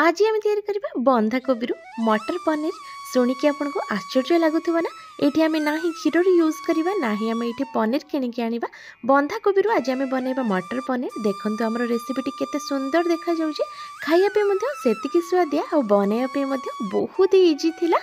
ଆଜି ଆମେ ତିଆରି କରିବା ବନ୍ଧାକୋବିରୁ ମଟର ପନିର ଶୁଣିକି ଆପଣଙ୍କୁ ଆଶ୍ଚର୍ଯ୍ୟ ଲାଗୁଥିବ ନା ଏଇଠି ଆମେ ନାହିଁ କ୍ଷୀରରୁ ୟୁଜ୍ କରିବା ନାହିଁ ଆମେ ଏଇଠି ପନିର କିଣିକି ଆଣିବା ବନ୍ଧାକୋବିରୁ ଆଜି ଆମେ ବନେଇବା ମଟର ପନିର ଦେଖନ୍ତୁ ଆମର ରେସିପିଟି କେତେ ସୁନ୍ଦର ଦେଖାଯାଉଛି ଖାଇବା ପାଇଁ ମଧ୍ୟ ସେତିକି ସୁଆଦିଆ ଆଉ ବନେଇବା ପାଇଁ ମଧ୍ୟ ବହୁତ ଇଜି ଥିଲା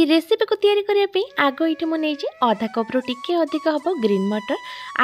এই রেসিপিকু তৈরি করা আগ এটি মু নিয়েছি অধা কপ্রু টিকি অধিক হব গ্রিন মটর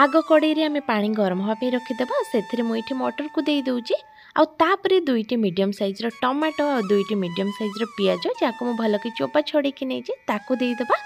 আগ কড়াইরে আমি পা গরম হওয়া রাখিদেবা সেথিরে মু এটি মটরকু দিয়ে দেউছি ଆଉ ତାପରେ ଦୁଇଟି ମିଡ଼ିୟମ୍ ସାଇଜ୍ର ଟମାଟୋ ଆଉ ଦୁଇଟି ମିଡ଼ିୟମ୍ ସାଇଜ୍ର ପିଆଜ ଯାହାକୁ ମୁଁ ଭଲକି ଚୋପା ଛଡ଼େଇକି ନେଇଛି ତାକୁ ଦେଇଦେବା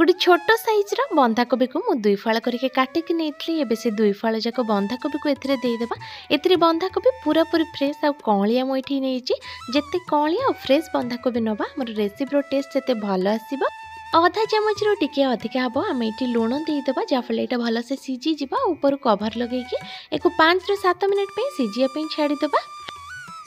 ଗୋଟେ ଛୋଟ ସାଇଜ୍ର ବନ୍ଧାକୋବିକୁ ମୁଁ ଦୁଇ ଫାଳ କରିକି କାଟିକି ନେଇଥିଲି ଏବେ ସେ ଦୁଇ ଫାଳ ଯାକ ବନ୍ଧାକୋବିକୁ ଏଥିରେ ଦେଇଦେବା ଏଥିରେ ବନ୍ଧାକୋବି ପୁରାପୁରି ଫ୍ରେଶ୍ ଆଉ କଅଁଳିଆ ମୁଁ ଏଠି ନେଇଛି ଯେତେ କଅଁଳିଆ ଆଉ ଫ୍ରେଶ୍ ବନ୍ଧାକୋବି ନେବା ଆମର ରେସିପିର ଟେଷ୍ଟ ସେତେ ଭଲ ଆସିବ ଅଧା ଚାମଚରୁ ଟିକେ ଅଧିକା ହେବ ଆମେ ଏଠି ଲୁଣ ଦେଇଦେବା ଯାହାଫଳରେ ଏଇଟା ଭଲସେ ସିଝିଯିବା ଉପରୁ କଭର୍ ଲଗେଇକି ଏକୁ ପାଞ୍ଚରୁ ସାତ ମିନିଟ୍ ପାଇଁ ସିଝିବା ପାଇଁ ଛାଡ଼ିଦେବା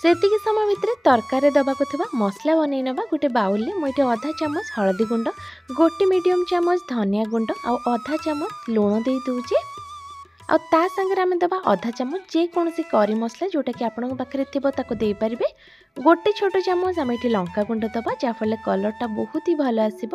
ସେତିକି ସମୟ ଭିତରେ ତରକାରୀ ଦେବାକୁ ଥିବା ମସଲା ବନେଇ ନେବା ଗୋଟେ ବାଉଲରେ ମୁଁ ଏଠି ଅଧା ଚାମଚ ହଳଦୀ ଗୁଣ୍ଡ ଗୋଟେ ମିଡ଼ିୟମ୍ ଚାମଚ ଧନିଆ ଗୁଣ୍ଡ ଆଉ ଅଧା ଚାମଚ ଲୁଣ ଦେଇ ଦେଉଛି ଆଉ ତା ସାଙ୍ଗରେ ଆମେ ଦେବା ଅଧା ଚାମଚ ଯେକୌଣସି କରି ମସଲା ଯେଉଁଟାକି ଆପଣଙ୍କ ପାଖରେ ଥିବ ତାକୁ ଦେଇପାରିବେ ଗୋଟେ ଛୋଟ ଚାମଚ ଆମେ ଏଠି ଗୁଣ୍ଡ ଦେବା ଯାହାଫଳରେ କଲର୍ଟା ବହୁତ ହି ଭଲ ଆସିବ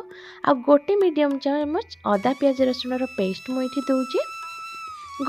ଆଉ ଗୋଟେ ମିଡ଼ିୟମ୍ ଚାମଚ ଅଦା ପିଆଜ ରସୁଣର ପେଷ୍ଟ ମୁଁ ଏଠି ଦେଉଛି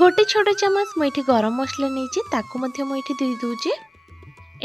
ଗୋଟେ ଛୋଟ ଚାମଚ ମୁଁ ଏଠି ଗରମ ମସଲା ନେଇଛି ତାକୁ ମଧ୍ୟ ମୁଁ ଏଠି ଦେଇଦେଉଛି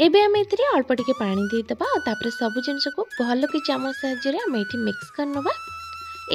ଏବେ ଆମେ ଏଥିରେ ଅଳ୍ପ ଟିକେ ପାଣି ଦେଇଦେବା ଆଉ ତାପରେ ସବୁ ଜିନିଷକୁ ଭଲକି ଚାମଚ ସାହାଯ୍ୟରେ ଆମେ ଏଠି ମିକ୍ସ କରିନେବା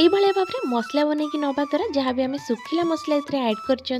এইভাবে ভাবে মশলা বনাইকি নেওয়া দ্বারা যা আমি শুখিলা মশলা এতে আড করছেন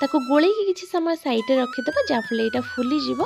তাকে গোলাইকি কিছু সময় সাইডে যা ফলে এটা ফুলি যাব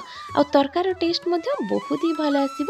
আরকার টেস্ট মধ্যে বহুত হি ভালো আসব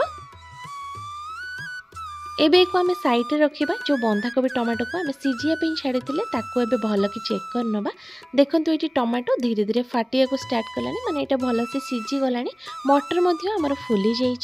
এবে একু আমি সাইডে রখিবা যে বন্ধাকোবি টমাটোকু আমি সিজিয়া পাই ছাড়িলে তাকে এবে ভালকি চেক করে নেওয়া দেখুন এটি টমাটো ধীরে ধীরে ফাটিয়া স্টার্ট কলানি মানে এটা ভালসে সিঝি গলা মটর আমার ফুলি যাই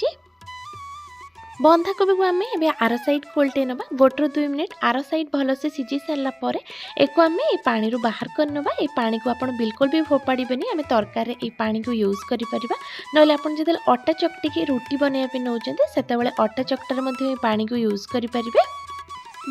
বন্ধাকোবিকু আমি এবে আর সাইড পোল্টাই নেবা গোটর দুই মিনিট আর সাইড ভালসে সিঝি সারা পরে একু আমি এই পাণি বাহার করে নেবা এই পাণি আপনার বিলকুল বি ফোপাড়বে আমি তরকারি এই পাণি ইউজ করে পারা নহলে আপনার যেত অটা চকটিকি রুটি বনাইবা নেছেন সেতবে অটা চকটার মধ্যে এই পাণি ইউজ করে পারবে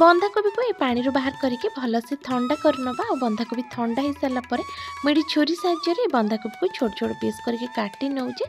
বন্ধাকোবিকু এই পাণির বাহার করিকি ভালসে থা করে নেবা আর বন্ধাকোবি থা হয়ে সারা পরে মুড়ি ছুরি সাহায্যে এই বন্ধাকোবিকু ছোট ছোট পিস করিকি কাটি নেউছে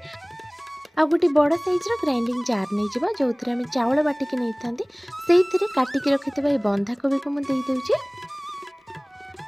ଆଉ ଗୋଟେ ବଡ଼ ସାଇଜ୍ର ଗ୍ରାଇଣ୍ଡିଂ ଜାର୍ ନେଇଯିବା ଯେଉଁଥିରେ ଆମେ ଚାଉଳ ବାଟିକି ନେଇଥାନ୍ତି ସେଇଥିରେ କାଟିକି ରଖିଥିବା ଏ ବନ୍ଧାକୋବିକୁ ମୁଁ ଦେଇଦେଉଛି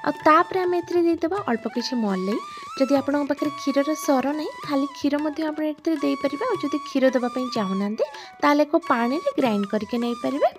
ଆଉ ତାପରେ ଆମେ ଏଥିରେ ଦେଇଦେବା ଅଳ୍ପ କିଛି ମଲେଇ ଯଦି ଆପଣଙ୍କ ପାଖରେ କ୍ଷୀରର ସର ନାହିଁ ଖାଲି କ୍ଷୀର ମଧ୍ୟ ଆପଣ ଏଥିରେ ଦେଇପାରିବେ ଆଉ ଯଦି କ୍ଷୀର ଦେବା ପାଇଁ ଚାହୁଁନାହାନ୍ତି ତାହେଲେ ଏକ ପାଣିରେ ଗ୍ରାଇଣ୍ଡ କରିକି ନେଇପାରିବେ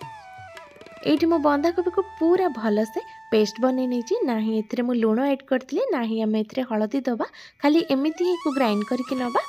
ଏଇଠି ମୁଁ ବନ୍ଧାକୋବିକୁ ପୁରା ଭଲସେ ପେଷ୍ଟ ବନେଇ ନେଇଛି ନାହିଁ ଏଥିରେ ମୁଁ ଲୁଣ ଆଡ଼୍ କରିଥିଲି ନାହିଁ ଆମେ ଏଥିରେ ହଳଦୀ ଦେବା ଖାଲି ଏମିତି ହିଁ ଗ୍ରାଇଣ୍ଡ କରିକି ନେବା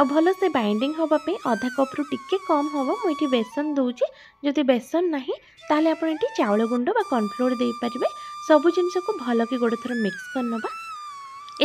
ଆଉ ଭଲସେ ବାଇଣ୍ଡିଂ ହେବା ପାଇଁ ଅଧା କପ୍ରୁ ଟିକେ କମ୍ ହେବ ମୁଁ ଏଠି ବେସନ ଦେଉଛି ଯଦି ବେସନ ନାହିଁ ତାହେଲେ ଆପଣ ଏଠି ଚାଉଳ ଗୁଣ୍ଡ ବା କର୍ଣ୍ଣଫ୍ଲୋର୍ ଦେଇପାରିବେ ସବୁ ଜିନିଷକୁ ଭଲକି ଗୋଟେ ଥର ମିକ୍ସ କରିନେବା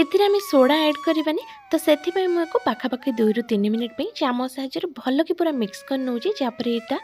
ଏଥିରେ ଆମେ ସୋଡ଼ା ଆଡ଼୍ କରିବାନି ତ ସେଥିପାଇଁ ମୁଁ ଏହାକୁ ପାଖାପାଖି ଦୁଇରୁ ତିନି ମିନିଟ୍ ପାଇଁ ଚାମଚ ସାହାଯ୍ୟରେ ଭଲକି ପୁରା ମିକ୍ସ କରି ନେଉଛି ଯାହାପରେ ଏଇଟା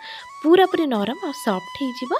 ପୁରାପୁରି ନରମ ଆଉ ସଫ୍ଟ ହେଇଯିବ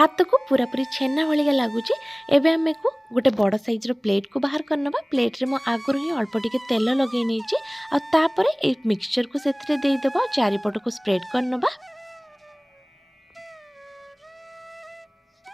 ହାତକୁ ପୁରାପୁରି ଛେନା ଭଳିଆ ଲାଗୁଛି ଏବେ ଆମେକୁ ଗୋଟେ ବଡ଼ ସାଇଜ୍ର ପ୍ଲେଟ୍କୁ ବାହାର କରିନେବା ପ୍ଲେଟ୍ରେ ମୁଁ ଆଗରୁ ହିଁ ଅଳ୍ପ ଟିକେ ତେଲ ଲଗାଇ ନେଇଛି ଆଉ ତାପରେ ଏଇ ମିକ୍ସଚର୍କୁ ସେଥିରେ ଦେଇଦେବା ଚାରିପଟକୁ ସ୍ପ୍ରେଡ୍ କରିନେବା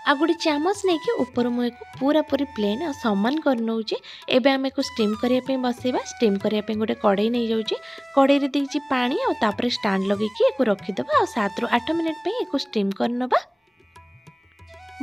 ଆଉ ଗୋଟେ ଚାମଚ ନେଇକି ଉପରୁ ମୁଁ ଏକୁ ପୁରାପୁରି ପ୍ଲେନ୍ ଆଉ ସମାନ କରିନେଉଛି ଏବେ ଆମେ ଏକୁ ଷ୍ଟିମ୍ କରିବା ପାଇଁ ବସେଇବା ଷ୍ଟିମ୍ କରିବା ପାଇଁ ଗୋଟେ କଡ଼େଇ ନେଇଯାଉଛି କଡ଼େଇରେ ଦେଇଛି ପାଣି ଆଉ ତାପରେ ଷ୍ଟାଣ୍ଡ ଲଗେଇକି ଏକୁ ରଖିଦେବା ଆଉ ସାତରୁ ଆଠ ମିନିଟ୍ ପାଇଁ ଏକୁ ଷ୍ଟିମ୍ କରିନେବା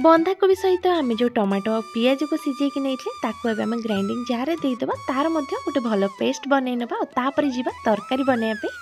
ବନ୍ଧାକୋବି ସହିତ ଆମେ ଯେଉଁ ଟମାଟୋ ପିଆଜକୁ ସିଝେଇକି ନେଇଥିଲେ ତାକୁ ଏବେ ଆମେ ଗ୍ରାଇଣ୍ଡିଂ ଜାର୍ରେ ଦେଇଦେବା ତା'ର ମଧ୍ୟ ଗୋଟେ ଭଲ ପେଷ୍ଟ ବନେଇ ନେବା ଆଉ ତା'ପରେ ଯିବା ତରକାରୀ ବନେଇବା ପାଇଁ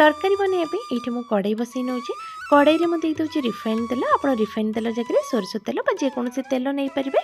ତରକାରୀ ବନେଇବା ପାଇଁ ଏଇଠି ମୁଁ କଡ଼େଇ ବସେଇ ନେଉଛି କଡ଼େଇରେ ମୁଁ ଦେଇଦେଉଛି ରିଫାଇନ୍ ତେଲ ଆପଣ ରିଫାଇନ୍ ତେଲ ଜାଗାରେ ସୋରିଷ ତେଲ ବା ଯେକୌଣସି ତେଲ ନେଇପାରିବେ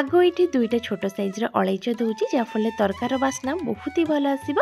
ଆଗ ଏଇଠି ଦୁଇଟା ଛୋଟ ସାଇଜ୍ର ଅଳେଇଚ ଦେଉଛି ଯାହାଫଳରେ ତରକାରୀର ବାସ୍ନା ବହୁତ ହି ଭଲ ଆସିବ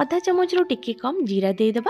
अधा चमच रु टे कम जीरा देदे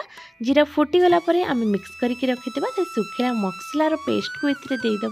जीरा फुटीगला आम मिक्स करके रखी सुखला मसलार पेस्ट को एदे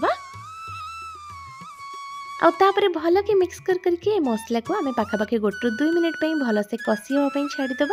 आपर भल कि मिक्स कर करके मसला को आम पखापाखि गोटे दुई मिनिट भलसे कषि छाड़ीद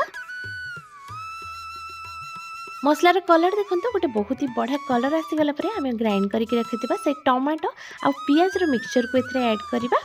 मसलार कलर देखो गोटे बहुत ही बढ़िया कलर आसीगला आम ग्राइंड करके रखी से टमाटो आ पिज्र मिक्सचर को एड करवा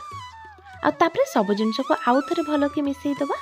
आपर सब जिनस को आउ थे भल कि मिसईदेबा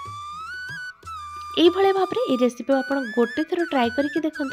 এইভাবে ভাবে এই রেসিপি আপনার গোটে থর ট্রাই করি দেখুন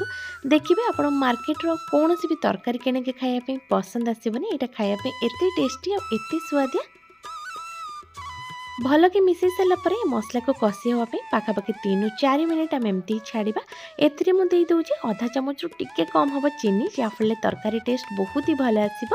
দেখবে আপনার মার্কেটর কৌশি বি তরকারি কিনিকি খাওয়া পসন্দ আসবনি এটা খাওয়া এত টেস্টি আত সুয়াদিয়া ଭଲକି ମିଶାଇ ସାରିଲା ପରେ ମସଲାକୁ କଷି ହେବା ପାଇଁ ପାଖାପାଖି ତିନିରୁ ଚାରି ମିନିଟ୍ ଆମେ ଏମିତି ଛାଡ଼ିବା ଏଥିରେ ମୁଁ ଦେଇଦେଉଛି ଅଧା ଚାମଚରୁ ଟିକିଏ କମ୍ ହେବ ଚିନି ଯାହାଫଳରେ ତରକାରୀ ଟେଷ୍ଟ ବହୁତ ହି ଭଲ ଆସିବ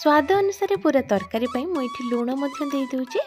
ସ୍ୱାଦ ଅନୁସାରେ ପୁରା ତରକାରୀ ପାଇଁ ମୁଁ ଏଠି ଲୁଣ ମଧ୍ୟ ଦେଇଦେଉଛି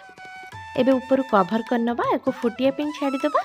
ଏବେ ଉପରୁ କଭର୍ କରିନେବା ଏହାକୁ ଫୁଟିବା ପାଇଁ ଛାଡ଼ିଦେବା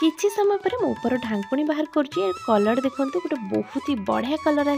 किसी समय पर मुझे ढाकुणी बाहर कर कलर देखते गोटे बहुत ही बढ़िया कलर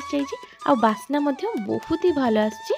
आसना बहुत ही भल आस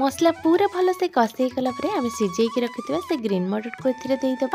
मसला पूरा भल से कसई गलापर आम सीझे रखि से ग्रीन मटर को एद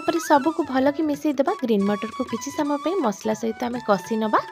आपर सबको भलक मिसईदे ग्रीन मटर को किसी समय पर मसला सहित आम कषि नवा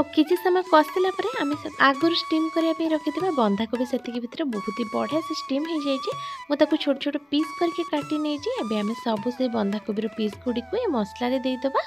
ଆଉ କିଛି ସମୟ କଷିଲା ପରେ ଆମେ ଆଗରୁ ଷ୍ଟିମ୍ କରିବା ପାଇଁ ରଖିଥିବା ବନ୍ଧାକୋବି ସେତିକି ଭିତରେ ବହୁତ ହି ବଢ଼ିଆ ସେ ଷ୍ଟିମ୍ ହେଇଯାଇଛି ମୁଁ ତାକୁ ଛୋଟ ଛୋଟ ପିସ୍ କରିକି କାଟି ନେଇଛି ଏବେ ଆମେ ସବୁ ସେ ବନ୍ଧାକୋବିର ପିସ୍ ଗୁଡ଼ିକୁ ଏ ମସଲାରେ ଦେଇଦେବା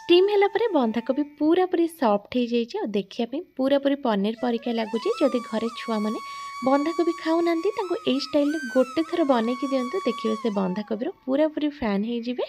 ଷ୍ଟିମ୍ ହେଲା ପରେ ବନ୍ଧାକୋବି ପୁରାପୁରି ସଫ୍ଟ ହେଇଯାଇଛି ଆଉ ଦେଖିବା ପାଇଁ ପୁରାପୁରି ପନିର ପରିକା ଲାଗୁଛି ଯଦି ଘରେ ଛୁଆମାନେ ବନ୍ଧାକୋବି ଖାଉନାହାନ୍ତି ତାଙ୍କୁ ଏଇ ଷ୍ଟାଇଲରେ ଗୋଟେ ଥର ବନେଇକି ଦିଅନ୍ତୁ ଦେଖିବେ ସେ ବନ୍ଧାକୋବିର ପୁରାପୁରି ଫ୍ୟାନ୍ ହେଇଯିବେ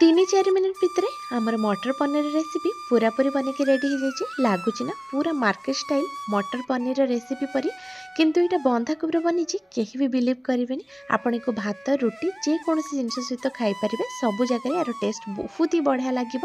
তিন চারি মিনিট ভিতরে আমার মটর পনির রেসিপি পুরাপুরি বনিকি রেডি হয়ে যাই লাগুচি না পুরা market style matar paneer recipe পরি কিন্তু এটা বন্ধাকোবির বনিছি কেহি বি বিলিভ করবে আপনার ভাত রুটি যেকোন জিনিস সহ খাইপারে সবু জায়গায় আর টেস্ট বহুত হি বড়িয়া লাগিব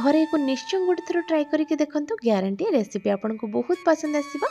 ঘরে একু নিশ্চয় গোটে থর ট্রাই করি দেখুন গ্যারেটি রেসিপি আপনার বহুত পসন্দ আসব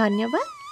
ধন্যবাদ